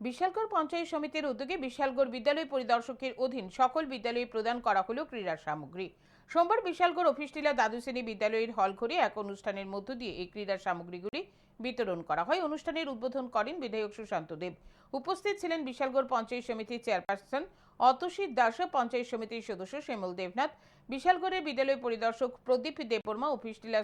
বিশালগড় পঞ্চায়েত সমিতির উদ্যোগে বিশালগড় বিদ্যালয় পরিদর্শকের অধীন সকল বিদ্যালয়ে প্রদান করা হলো ক্রীড়া সামগ্রী। সোমবার বিশালগড় অফিসটিলা দ্বাদশ শ্রেণি বিদ্যালয়ের হল ঘরে এক অনুষ্ঠানের মধ্য দিয়ে এই ক্রীড়া সামগ্রীগুলি বিতরণ করা হয়। অনুষ্ঠানের উদ্বোধন করেন বিধায়ক সুশান্ত দেব। উপস্থিত ছিলেন বিশালগড় পঞ্চায়েত সমিতির চেয়ারপারসন অতসিত দাস পঞ্চায়েত সমিতির সদস্য শ্যামল দেবনাথ। বিশালগড়ের বিদ্যালয় পরিদর্শক প্রদীপ দেববর্মা অফিসটিলা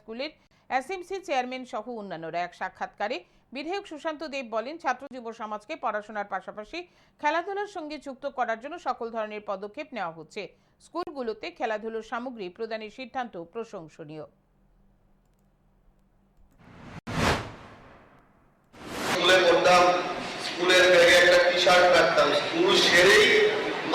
স্কুলের এসএমসি চেয়ারম্যান সহ অন্যান্যরা এক সাক্ষাৎকারে বিধায়ক সুশান্ত দেব বলেন, ছাত্র যুব সমাজকে পড়াশোনার পাশাপাশি খেলাধুলার সঙ্গে যুক্ত করার জন্য সকল ধরনের পদক্ষেপ নেওয়া হচ্ছে। স্কুলগুলোতে খেলাধুলোর সামগ্রী প্রদানের সিদ্ধান্ত প্রশংসনীয়।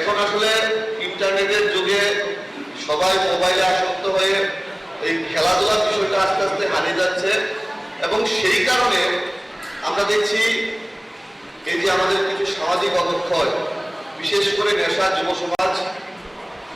এখন আসলে ইন্টারনেটের যুগে সবাই মোবাইলে আসক্ত হয়ে যাচ্ছে। এবং সেই কারণে আমরা দেখছি এই যে আমাদের কিছু সামাজিক অবক্ষয়, বিশেষ করে নেশা যুব সমাজ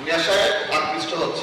নেশায় আকৃষ্ট হচ্ছে।